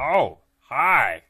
Oh, hi.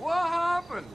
What happened?